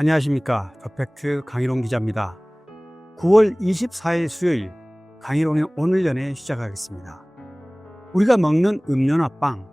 안녕하십니까. 더팩트 강희롱 기자입니다. 9월 24일 수요일 강희롱의 오늘 연애 시작하겠습니다. 우리가 먹는 음료나 빵,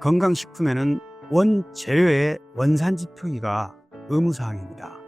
건강식품에는 원재료의 원산지 표기가 의무사항입니다.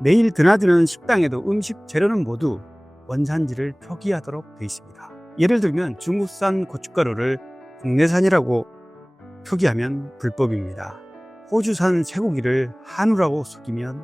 매일 드나드는 식당에도 음식 재료는 모두 원산지를 표기하도록 되어 있습니다. 예를 들면 중국산 고춧가루를 국내산이라고 표기하면 불법입니다. 호주산 쇠고기를 한우라고 속이면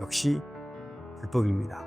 역시 불법입니다.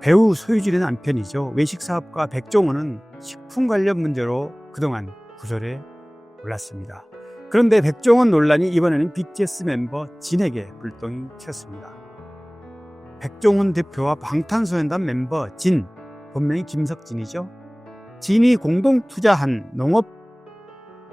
배우 소유진의 남편이죠. 외식사업가 백종원은 식품 관련 문제로 그동안 구설에 올랐습니다. 그런데 백종원 논란이 이번에는 BTS 멤버 진에게 불똥이 튀었습니다. 백종원 대표와 방탄소년단 멤버 진, 본명이 김석진이죠. 진이 공동 투자한 농업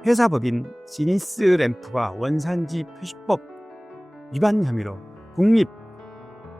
회사법인 지니스 램프가 원산지 표시법 위반 혐의로 국립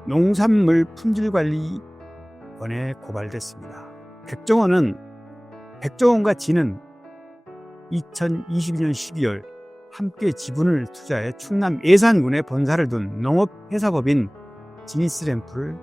농산물 품질관리원에 고발됐습니다. 백종원은 백종원과 진은 2022년 12월 함께 지분을 투자해 충남 예산군에 본사를 둔 농업회사법인 지니스 램프를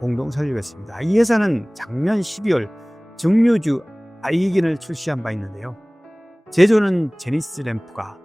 공동 설립했습니다. 이 회사는 작년 12월 증류주 아이긴을 출시한 바 있는데요. 제조는 제니스 램프가,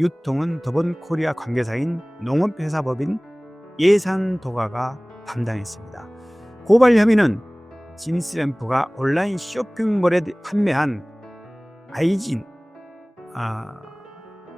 유통은 더본 코리아 관계사인 농업회사법인 예산도가가 담당했습니다. 고발 혐의는 지니스 램프가 온라인 쇼핑몰에 판매한 아이진, 아,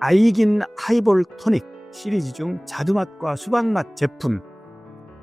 아이긴 하이볼 토닉 시리즈 중 자두맛과 수박맛 제품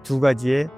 두 가지의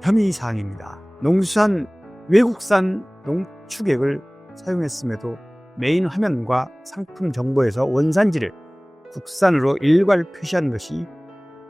혐의 사항입니다. 농수산 외국산 농축액을 사용했음에도 메인 화면과 상품 정보에서 원산지를 국산으로 일괄 표시한 것이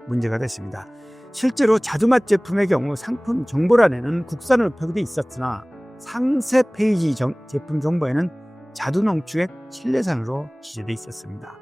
문제가 됐습니다. 실제로 자두맛 제품의 경우 상품 정보란에는 국산으로 표기되어 있었으나 상세 페이지 정, 제품 정보에는 자두농축액 실내산으로 기재되어 있었습니다.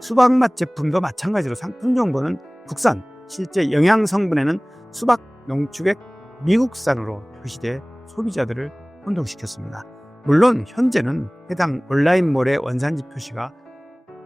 수박맛 제품도 마찬가지로 상품 정보는 국산, 실제 영양 성분에는 수박 농축액 미국산으로 표시돼 소비자들을 혼동시켰습니다. 물론 현재는 해당 온라인몰의 원산지 표시가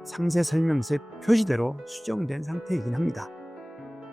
상세 설명서의 표시대로 수정된 상태이긴 합니다.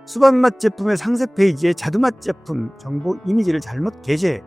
수박맛 제품의 상세 페이지에 자두맛 제품 정보 이미지를 잘못 게재해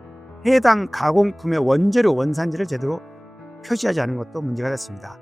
해당 가공품의 원재료 원산지를 제대로 표시하지 않은 것도 문제가 됐습니다.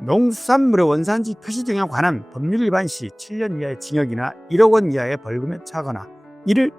농수산물의 원산지 표시 등에 관한 법률 위반 시 7년 이하의 징역이나 1억 원 이하의 벌금에 처하거나 이를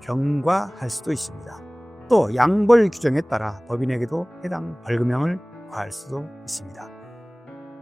경과할 수도 있습니다. 또 양벌 규정에 따라 법인에게도 해당 벌금형을 과할 수도 있습니다.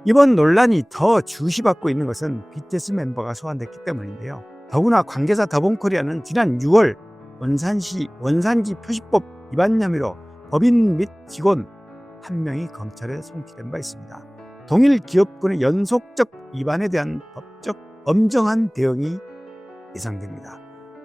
이번 논란이 더 주시받고 있는 것은 BTS 멤버가 소환됐기 때문인데요. 더구나 관계사 더본코리아는 지난 6월 원산시, 원산지 표시법 위반 혐의로 법인 및 직원 한 명이 검찰에 송치된 바 있습니다. 동일 기업군의 연속적 위반에 대한 법적 엄정한 대응이 예상됩니다.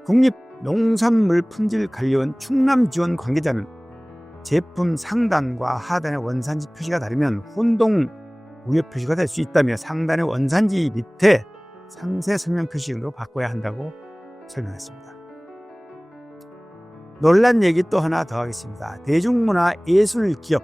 국립 농산물 품질관리원 충남 지원 관계자는 제품 상단과 하단의 원산지 표시가 다르면 혼동 우회 표시가 될 수 있다며 상단의 원산지 밑에 상세 설명 표시로 바꿔야 한다고 설명했습니다. 논란 얘기 또 하나 더 하겠습니다. 대중문화 예술 기업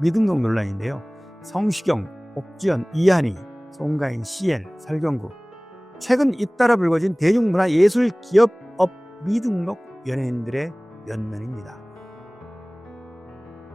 미등록 논란인데요. 성시경, 옥지연, 이한희, 송가인, CL, 설경구 최근 잇따라 불거진 대중문화 예술 기업업 미등록 연예인들의 면면입니다.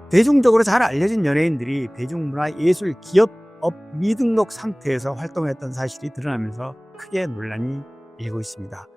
대중적으로 잘 알려진 연예인들이 대중문화 예술 기업 업 미등록 상태에서 활동했던 사실이 드러나면서 크게 논란이 일고 있습니다.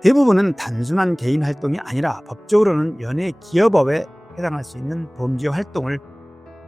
대부분은 단순한 개인 활동이 아니라 법적으로는 연예 기업업에 해당할 수 있는 범죄 활동을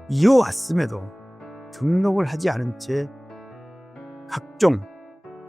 이어왔음에도 등록을 하지 않은 채 각종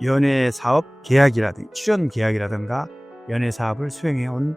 연예 사업 계약이라든가 출연 계약이라든가 연예 사업을 수행해 온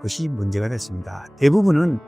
것이 문제가 됐습니다. 대부분은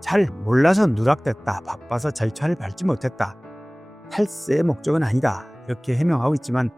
잘 몰라서 누락됐다, 바빠서 절차를 밟지 못했다, 탈세의 목적은 아니다 이렇게 해명하고 있지만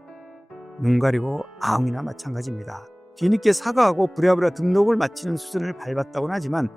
눈 가리고 아웅이나 마찬가지입니다. 뒤늦게 사과하고 부랴부랴 등록을 마치는 수준을 밟았다고는 하지만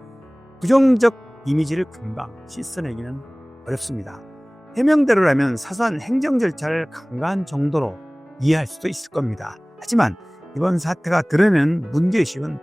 부정적 이미지를 금방 씻어내기는 어렵습니다. 해명대로라면 사소한 행정 절차를 강가한 정도로 이해할 수도 있을 겁니다. 하지만 이번 사태가 드러낸 문제의식은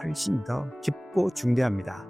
훨씬 더 깊고 중대합니다.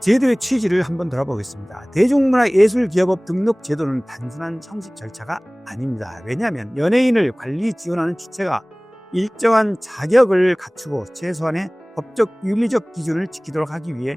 제도의 취지를 한번 돌아보겠습니다. 대중문화예술기업업 등록 제도는 단순한 형식 절차가 아닙니다. 왜냐하면 연예인을 관리 지원하는 주체가 일정한 자격을 갖추고 최소한의 법적 윤리적 기준을 지키도록 하기 위해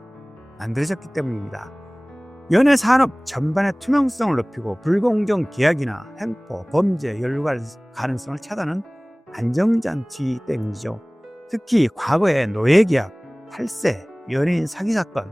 만들어졌기 때문입니다. 연예 산업 전반의 투명성을 높이고 불공정 계약이나 횡포, 범죄, 연루 가능성을 차단하는 안정장치 때문이죠. 특히 과거의 노예계약, 탈세, 연예인 사기 사건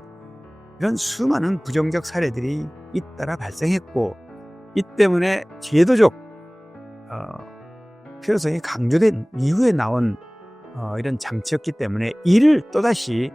이런 수많은 부정적 사례들이 잇따라 발생했고 이 때문에 제도적 어, 필요성이 강조된 이후에 나온 어, 이런 장치였기 때문에 이를 또다시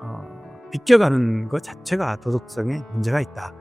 어, 비껴가는 것 자체가 도덕성에 문제가 있다.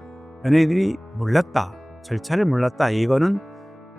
연예인들이 몰랐다, 절차를 몰랐다. 이거는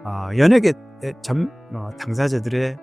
어, 연예계 전 어, 당사자들의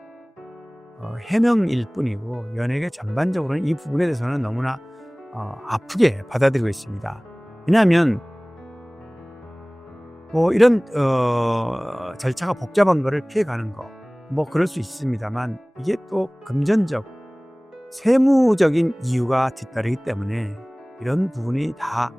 어, 해명일 뿐이고 연예계 전반적으로는 이 부분에 대해서는 너무나 어, 아프게 받아들이고 있습니다. 왜냐하면 뭐 이런 어, 절차가 복잡한 거를 피해가는 거, 뭐 그럴 수 있습니다만 이게 또 금전적, 세무적인 이유가 뒤따르기 때문에 이런 부분이 다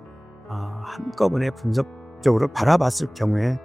어, 한꺼번에 분석적으로 바라봤을 경우에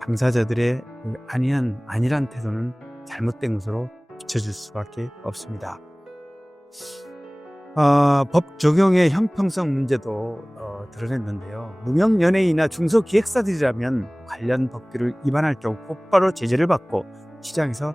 당사자들의 그 아니한 아니란 태도는 잘못된 것으로 비춰질 수밖에 없습니다. 어, 법 적용의 형평성 문제도 어, 드러냈는데요. 무명 연예인이나 중소 기획사들이라면 관련 법규를 위반할 경우 곧바로 제재를 받고 시장에서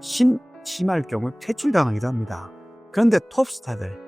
신, 심할 경우 퇴출당하기도 합니다. 그런데 톱스타들,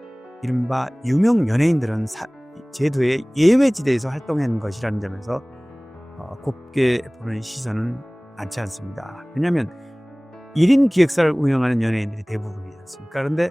이른바 유명 연예인들은 사, 제도의 예외지대에서 활동한 것이라는 점에서 어, 곱게 보는 시선은 많지 않습니다. 왜냐하면 1인 기획사를 운영하는 연예인들이 대부분이지 않습니까? 그런데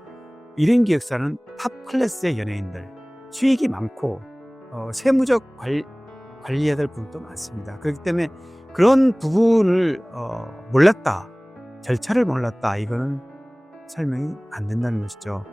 1인 기획사는 탑 클래스의 연예인들, 수익이 많고 어, 세무적 관리, 관리해야 될 부분도 많습니다. 그렇기 때문에 그런 부분을 어, 몰랐다, 절차를 몰랐다, 이거는 설명이 안 된다는 것이죠.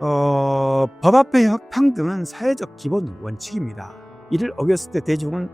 어, 법 앞의 평등은 사회적 기본 원칙입니다. 이를 어겼을 때 대중은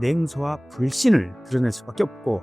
냉소와 불신을 드러낼 수밖에 없고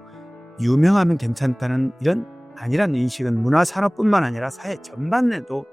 유명하면 괜찮다는 이런 아니란 인식은 문화 산업뿐만 아니라 사회 전반에도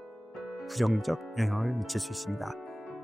부정적 영향을 미칠 수 있습니다.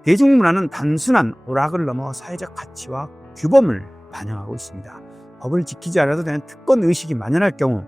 대중문화는 단순한 오락을 넘어 사회적 가치와 규범을 반영하고 있습니다. 법을 지키지 않아도 되는 특권 의식이 만연할 경우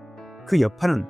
그 여파는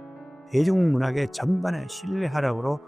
대중문학의 전반의 신뢰하락으로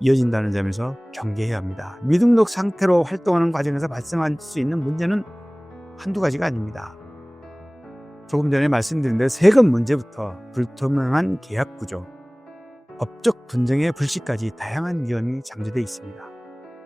이어진다는 점에서 경계해야 합니다. 미등록 상태로 활동하는 과정에서 발생할 수 있는 문제는 한두 가지가 아닙니다. 조금 전에 말씀드린 대로 세금 문제부터 불투명한 계약 구조, 법적 분쟁의 불씨까지 다양한 위험이 잠재되어 있습니다.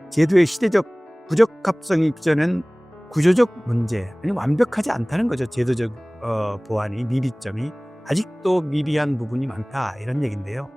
제도의 시대적 부적합성이 빚어낸 구조적 문제, 아니 완벽하지 않다는 거죠. 제도적 어, 보완이 미비점이 아직도 미비한 부분이 많다 이런 얘기인데요.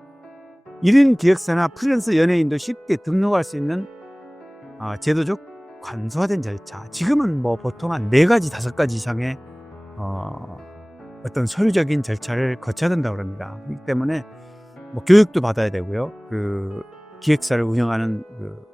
1인 기획사나 프리랜서 연예인도 쉽게 등록할 수 있는 어, 제도적 관소화된 절차. 지금은 뭐 보통 한 네 가지, 다섯 가지 이상의 어, 어떤 서류적인 절차를 거쳐야 된다고 합니다. 그렇기 때문에 뭐 교육도 받아야 되고요. 그 기획사를 운영하는 그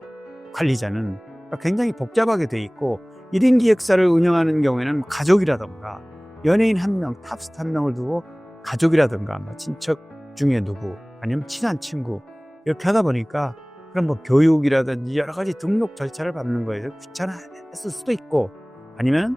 관리자는 굉장히 복잡하게 돼 있고 1인 기획사를 운영하는 경우에는 가족이라던가 연예인 한 명, 탑스타 한 명을 두고 가족이라던가 뭐 친척 중에 누구 아니면 친한 친구 이렇게 하다 보니까 그럼 뭐 교육이라든지 여러 가지 등록 절차를 밟는 거에 귀찮아했을 수도 있고 아니면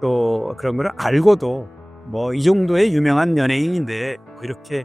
또 그런 거를 알고도 뭐 이 정도의 유명한 연예인인데 뭐 이렇게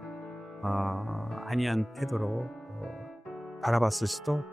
어, 아니한 태도로 어, 바라봤을 수도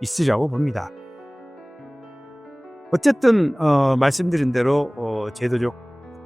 있으리라고 봅니다. 어쨌든 어, 말씀드린 대로 어, 제도적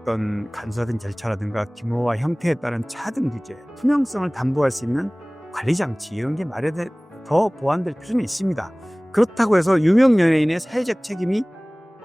어떤 간소화된 절차라든가 규모와 형태에 따른 차등 규제, 투명성을 담보할 수 있는 관리 장치 이런 게 마련돼 더 보완될 필요는 있습니다. 그렇다고 해서 유명 연예인의 사회적 책임이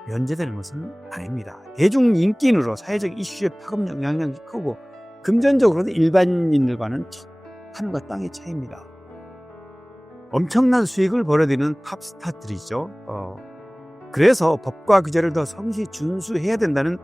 면제되는 것은 아닙니다. 대중 인기인으로 사회적 이슈에 파급 영향력이 크고 금전적으로도 일반인들과는 하늘과 땅의 차이입니다. 엄청난 수익을 벌어들이는 팝스타들이죠. 어, 그래서 법과 규제를 더 성실히 준수해야 된다는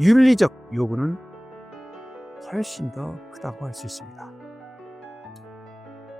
윤리적 요구는 훨씬 더 크다고 할 수 있습니다.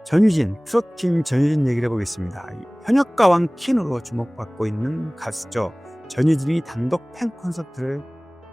전유진, 트로트팀 전유진 얘기를 해보겠습니다. 현역가왕 퀸으로 주목받고 있는 가수죠. 전유진이 단독 팬 콘서트를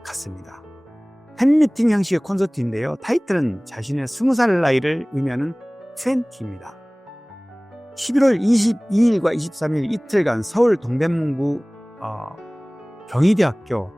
갔습니다. 팬미팅 형식의 콘서트인데요. 타이틀은 자신의 20살 나이를 의미하는 20입니다. 11월 22일과 23일 이틀간 서울 동대문구 어, 경희대학교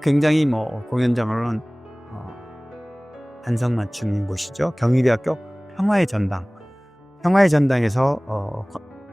굉장히 뭐 공연장으로는 어, 한성맞춤인 곳이죠. 경희대학교 평화의 전당. 평화의 전당에서 어,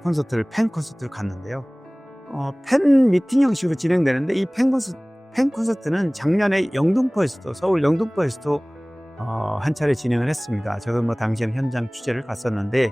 콘서트를 팬 콘서트를 갔는데요. 어, 팬 미팅 형식으로 진행되는데 이 팬 콘서트, 팬 콘서트는 작년에 영등포에서도 서울 영등포에서도 어, 한 차례 진행을 했습니다. 저도 뭐 당시에는 현장 취재를 갔었는데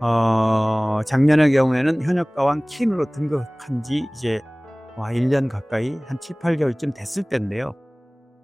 어, 작년의 경우에는 현역가왕 킨으로 등극한 지 이제 와, 1년 가까이 한 7, 8개월쯤 됐을 때인데요.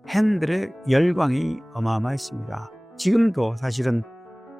팬들의 열광이 어마어마했습니다. 지금도 사실은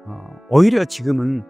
어, 오히려 지금은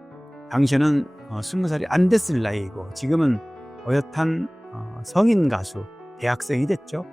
당시에는 어, 20살이 안 됐을 나이이고 지금은 어엿한 어, 성인 가수, 대학생이 됐죠.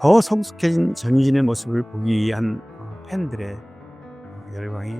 더 성숙해진 전유진의 모습을 보기 위한 어, 팬들의 어, 열광이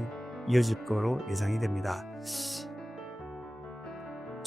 이어질 거로 예상이 됩니다.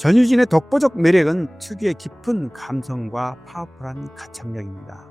전유진의 독보적 매력은 특유의 깊은 감성과 파워풀한 가창력입니다.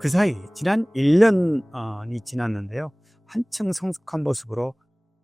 그 사이 지난 1년이 지났는데요. 한층 성숙한 모습으로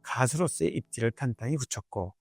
가수로서의 입지를 탄탄히 굳혔고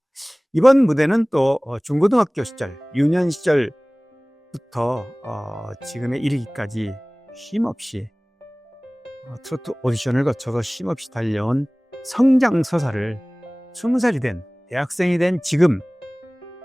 이번 무대는 또 어, 중고등학교 시절, 유년 시절부터 어, 지금에 이르기까지 쉼없이 어, 트로트 오디션을 거쳐서 쉼없이 달려온 성장 서사를 20살이 된 대학생이 된 지금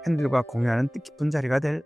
팬들과 공유하는 뜻깊은 자리가 될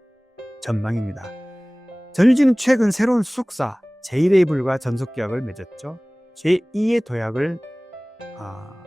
전망입니다. 전유진은 최근 새로운 수속사 제이레이블과 전속 계약을 맺었죠. 제2의 도약을 아,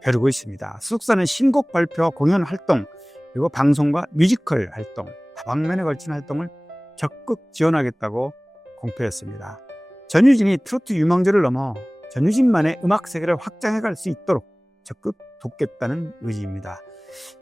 벼르고 있습니다. 수속사는 신곡 발표, 공연 활동, 그리고 방송과 뮤지컬 활동, 다방면에 걸친 활동을 적극 지원하겠다고 공표했습니다. 전유진이 트로트 유망주를 넘어 전유진만의 음악 세계를 확장해 갈 수 있도록 적극 돕겠다는 의지입니다.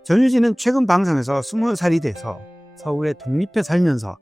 전유진은 최근 방송에서 20살이 돼서 서울에 독립해 살면서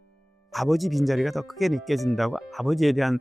아버지 빈자리가 더 크게 느껴진다고 아버지에 대한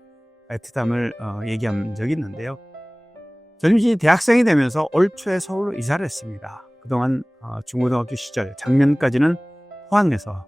애틋함을 어, 얘기한 적이 있는데요. 전유진이 대학생이 되면서 올 초에 서울로 이사를 했습니다. 그동안 어, 중고등학교 시절 작년까지는 포항에서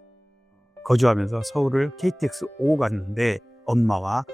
거주하면서 서울을 KTX 오고 갔는데 엄마와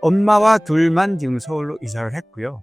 엄마와 둘만 지금 서울로 이사를 했고요.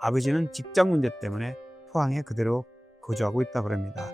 아버지는 직장 문제 때문에 포항에 그대로 거주하고 있다 그럽니다.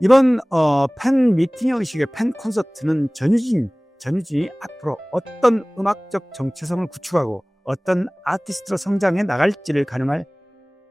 이번 어, 팬 미팅 형식의 팬 콘서트는 전유진 전유진이 앞으로 어떤 음악적 정체성을 구축하고 어떤 아티스트로 성장해 나갈지를 가늠할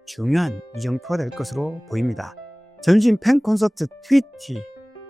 중요한 이정표가 될 것으로 보입니다. 전유진 팬 콘서트 트위티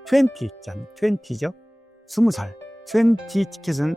20, 짠, 20죠? 20살 20 티켓은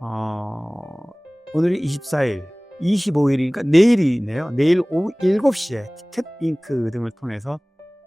어, 오늘이 24일, 25일이니까 내일이네요. 내일 오후 7시에 티켓 잉크 등을 통해서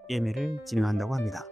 예매를 진행한다고 합니다.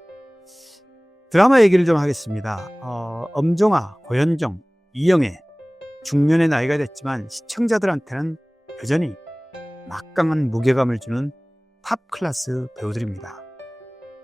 드라마 얘기를 좀 하겠습니다. 어, 엄정화, 고현정, 이영애 중년의 나이가 됐지만 시청자들한테는 여전히 막강한 무게감을 주는 탑 클래스 배우들입니다.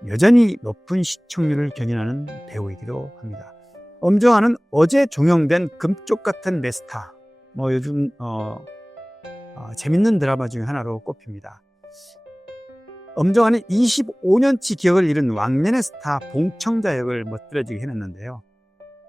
여전히 높은 시청률을 견인하는 배우이기도 합니다. 엄정화는 어제 종영된 금쪽 같은 메스타, 뭐 요즘 어, 어, 재밌는 드라마 중에 하나로 꼽힙니다. 엄정화는 25년치 기억을 잃은 왕년의 스타 봉청자 역을 멋들어지게 해냈는데요.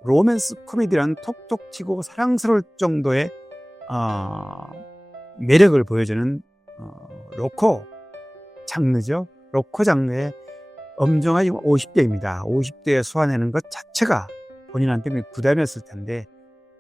로맨스 코미디란 톡톡 튀고 사랑스러울 정도의 어, 매력을 보여주는 어, 로코 장르죠. 로코 장르의 엄정화 지금 50대입니다. 50대에 소화내는 것 자체가 본인한테 부담이었을 텐데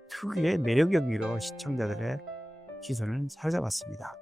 특유의 매력 연기로 시청자들의 시선을 사로잡았습니다.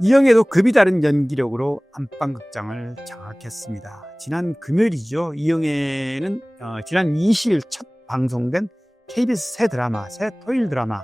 이영애도 급이 다른 연기력으로 안방극장을 장악했습니다. 지난 금요일이죠. 이영애는 어, 지난 20일 첫 방송된 KBS 새 드라마, 새 토일 드라마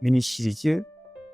미니 시리즈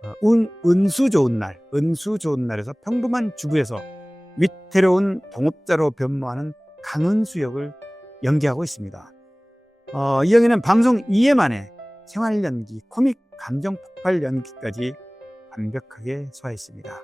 어, 은, 은수 좋은 날, 은수 좋은 날에서 평범한 주부에서 위태로운 동업자로 변모하는 강은수 역을 연기하고 있습니다. 어, 이영애는 방송 2회 만에 생활 연기, 코믹 감정 폭발 연기까지 완벽하게 소화했습니다.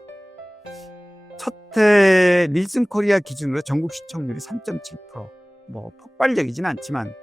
첫해 닐슨 코리아 기준으로 전국 시청률이 3.7%, 뭐 폭발적이진 않지만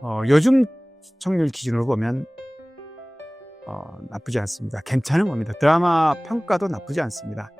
어, 요즘 시청률 기준으로 보면 어, 나쁘지 않습니다. 괜찮은 겁니다. 드라마 평가도 나쁘지 않습니다.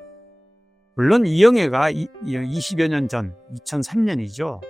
물론 이영애가 20여 년 전, 2003년이죠.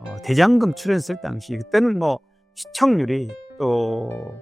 어, 대장금 출연했을 당시 그때는 뭐 시청률이 또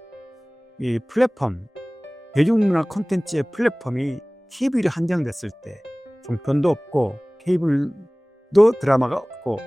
이 플랫폼 대중문화 콘텐츠의 플랫폼이 TV로 한정됐을 때 종편도 없고 케이블도 드라마가 없고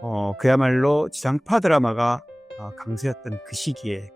어, 그야말로 지상파 드라마가 어, 강세였던 그 시기에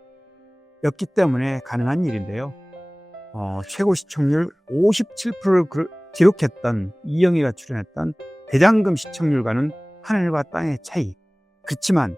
였기 때문에 가능한 일인데요. 어, 최고 시청률 57%를 기록했던 이영희가 출연했던 대장금 시청률과는 하늘과 땅의 차이. 그렇지만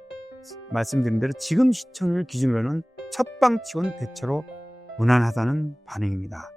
말씀드린 대로 지금 시청률 기준으로는 첫방치곤 대체로 무난하다는 반응입니다.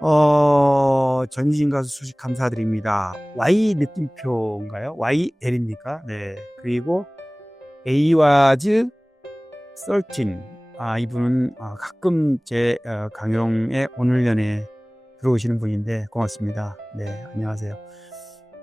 어, 전희진 가수 소식 감사드립니다. Y 느낌표인가요? YL입니까? 네. 그리고 에이와즈 13. 아, 이분은 아, 가끔 제 어, 강용의 오늘 연애 들어오시는 분인데 고맙습니다. 네, 안녕하세요.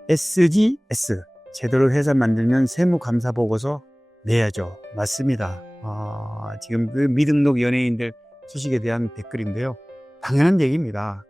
SGS. 제대로 회사 만들면 세무 감사 보고서 내야죠. 맞습니다. 아, 지금 그 미등록 연예인들 소식에 대한 댓글인데요. 당연한 얘기입니다.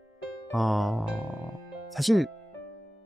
어, 사실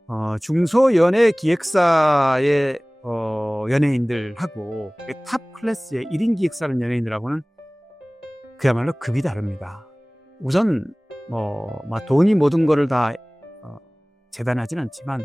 어, 중소연예 기획사의 어, 연예인들하고 탑 클래스의 1인 기획사는 연예인들하고는 그야말로 급이 다릅니다. 우선 뭐, 막 돈이 모든 거를 다 어, 재단하진 않지만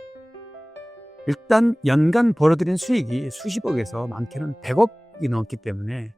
일단 연간 벌어들인 수익이 수십억에서 많게는 100억 이 넘기 때문에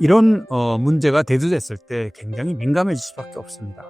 이런 어, 문제가 대두됐을 때 굉장히 민감해질 수밖에 없습니다.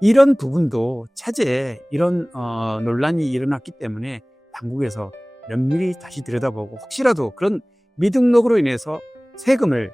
이런 부분도 차제에 이런 어, 논란이 일어났기 때문에 당국에서 면밀히 다시 들여다보고 혹시라도 그런 미등록으로 인해서 세금을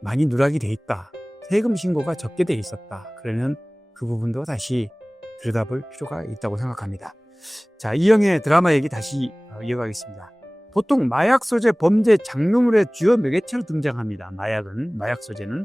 많이 누락이 돼 있다. 세금 신고가 적게 돼 있었다. 그러면 그 부분도 다시 들여다볼 필요가 있다고 생각합니다. 자, 이영의 드라마 얘기 다시 어, 이어가겠습니다. 보통 마약 소재 범죄 장르물의 주요 매개체로 등장합니다. 마약은 마약 소재는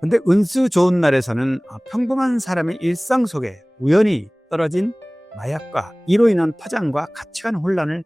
근데 운수 좋은 날에서는 아, 평범한 사람의 일상 속에 우연히 떨어진 마약과 이로 인한 파장과 가치관 혼란을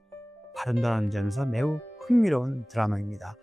바른다는 점에서 매우 흥미로운 드라마입니다.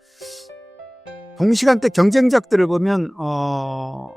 동시간대 경쟁작들을 보면 어,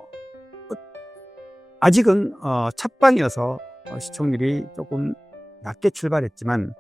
아직은 어, 첫방이어서 어, 시청률이 조금 낮게 출발했지만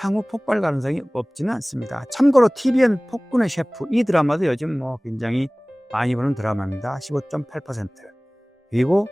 향후 폭발 가능성이 없지는 않습니다. 참고로 TVN 폭군의 셰프 이 드라마도 요즘 뭐 굉장히 많이 보는 드라마입니다. 15.8% 그리고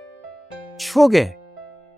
추억의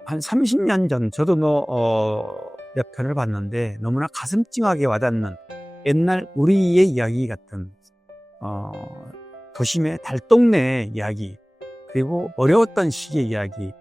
한 30년 전 저도 뭐 어, 몇 편을 봤는데 너무나 가슴 찡하게 와닿는 옛날 우리의 이야기 같은 어, 도심의 달동네 이야기 그리고 어려웠던 시기의 이야기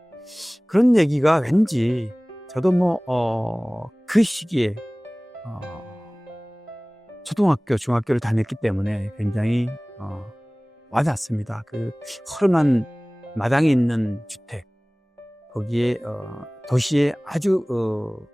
그런 얘기가 왠지 저도 뭐, 어, 그 시기에, 어, 초등학교, 중학교를 다녔기 때문에 굉장히, 어, 와닿습니다. 그 허름한 마당에 있는 주택, 거기에, 어, 도시의 아주, 어,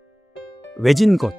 외진 곳,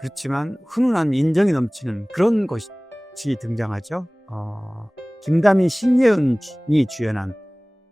그렇지만 훈훈한 인정이 넘치는 그런 곳이 등장하죠. 어, 김다미 신예은이 주연한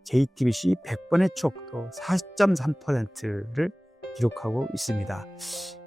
JTBC 100번의 추억도 40.3%를 기록하고 있습니다.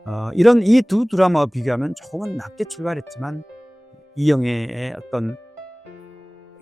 어, 이런 이 두 드라마와 비교하면 조금은 낮게 출발했지만 이영애의 어떤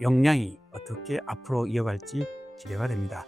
역량이 어떻게 앞으로 이어갈지 기대가 됩니다.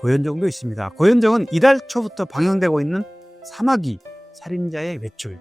고현정도 있습니다. 고현정은 이달 초부터 방영되고 있는 사마귀 살인자의 외출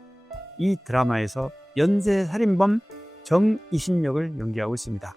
이 드라마에서 연쇄 살인범 정이신 역을 연기하고 있습니다.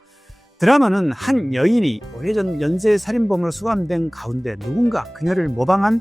드라마는 한 여인이 오래전 연쇄 살인범으로 수감된 가운데 누군가 그녀를 모방한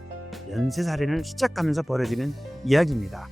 연쇄살인을 시작하면서 벌어지는 이야기입니다.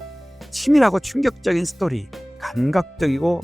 치밀하고 충격적인 스토리, 감각적이고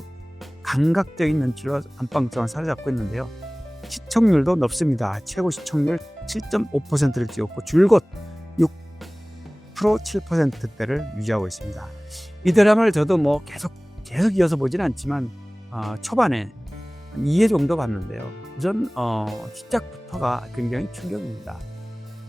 감각적인 연출로 안방성을 사로잡고 있는데요. 시청률도 높습니다. 최고 시청률 7.5%를 찍었고 줄곧 6% 7%대를 유지하고 있습니다. 이 드라마를 저도 뭐 계속 계속 이어서 보진 않지만 어, 초반에 2회 정도 봤는데요. 우선 어, 시작부터가 굉장히 충격입니다.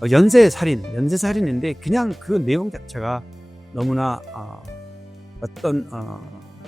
어, 연쇄 살인, 연쇄 살인인데 그냥 그 내용 자체가 너무나 어, 어떤 어,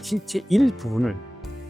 신체 일부분을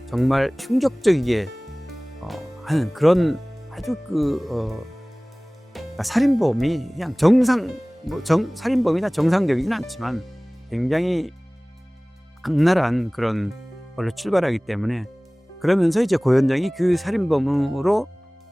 정말 충격적이게 어, 하는 그런 아주 그 어, 그러니까 살인범이 그냥 정상 뭐 정, 살인범이나 정상적이진 않지만 굉장히 악랄한 그런 걸로 출발하기 때문에 그러면서 이제 고현정이 그 살인범으로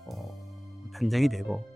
어, 단장이 되고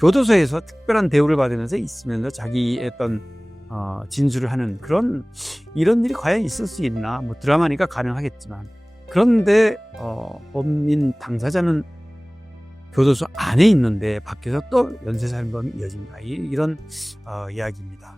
교도소에서 특별한 대우를 받으면서 있으면서 자기의 어떤 어, 진술을 하는 그런 이런 일이 과연 있을 수 있나 뭐 드라마니까 가능하겠지만 그런데 어, 범인 당사자는 교도소 안에 있는데 밖에서 또 연쇄살인범이 이어진다. 이- 이런 어, 이야기입니다.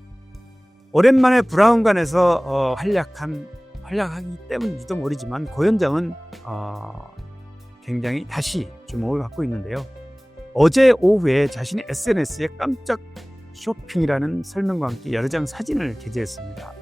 오랜만에 브라운관에서 어, 활약한 활약하기 때문인지도 모르지만 고현정은 어, 굉장히 다시 주목을 받고 있는데요. 어제 오후에 자신의 SNS에 깜짝 쇼핑이라는 설명과 함께 여러 장 사진을 게재했습니다.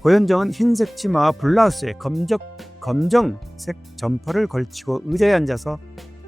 고현정은 흰색 치마와 블라우스에 검정, 검정색 점퍼를 걸치고 의자에 앉아서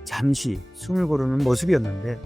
잠시 숨을 고르는 모습이었는데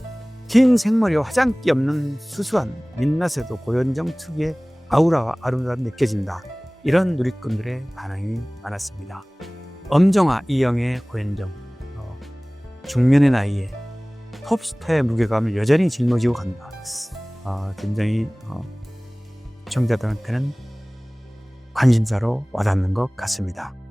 긴 생머리와 화장기 없는 수수한 민낯에도 고현정 특유의 아우라와 아름다움이 느껴진다. 이런 누리꾼들의 반응이 많았습니다. 엄정화 이영의 고현정 어, 중년의 나이에 톱스타의 무게감을 여전히 짊어지고 간다. 어, 굉장히 어, 시청자들한테는 관심사로 와닿는 것 같습니다.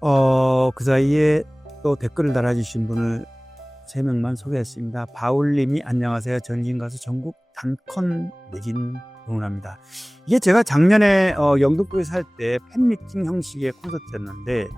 어, 그 사이에 또 댓글을 달아주신 분을 세 명만 소개했습니다. 바울님이 안녕하세요. 전진 가수 전국 단컨 매진 응원합니다. 이게 제가 작년에 어, 영등포에 살 때 팬미팅 형식의 콘서트였는데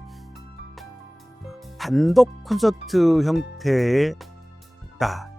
단독 콘서트 형태의 다.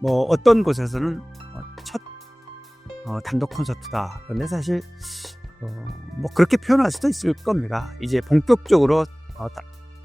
뭐 어떤 곳에서는 어, 첫 어, 단독 콘서트다. 그런데 사실 어, 뭐 그렇게 표현할 수도 있을 겁니다. 이제 본격적으로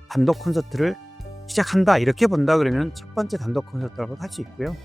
단독 콘서트를 시작한다 이렇게 본다 그러면 첫 번째 단독 콘서트라고 할 수 있고요.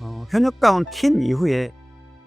어, 현역 가운 킨 이후에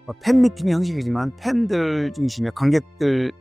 뭐 팬미팅 형식이지만 팬들 중심의 관객들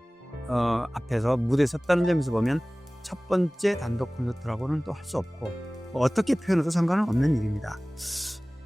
어, 앞에서 무대에 섰다는 점에서 보면 첫 번째 단독 콘서트라고는 또 할 수 없고 뭐 어떻게 표현해도 상관은 없는 일입니다.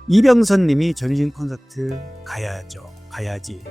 이병선 님이 전유진 콘서트 가야죠. 가야지.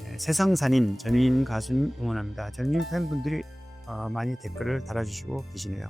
예, 세상산인 전유진 가수님 응원합니다. 전유진 팬분들이 어, 많이 댓글을 달아주시고 계시네요.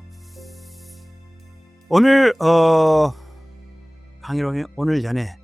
오늘 어, 강희롱의 오늘 연애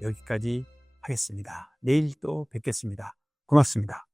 여기까지 하겠습니다. 내일 또 뵙겠습니다. 고맙습니다.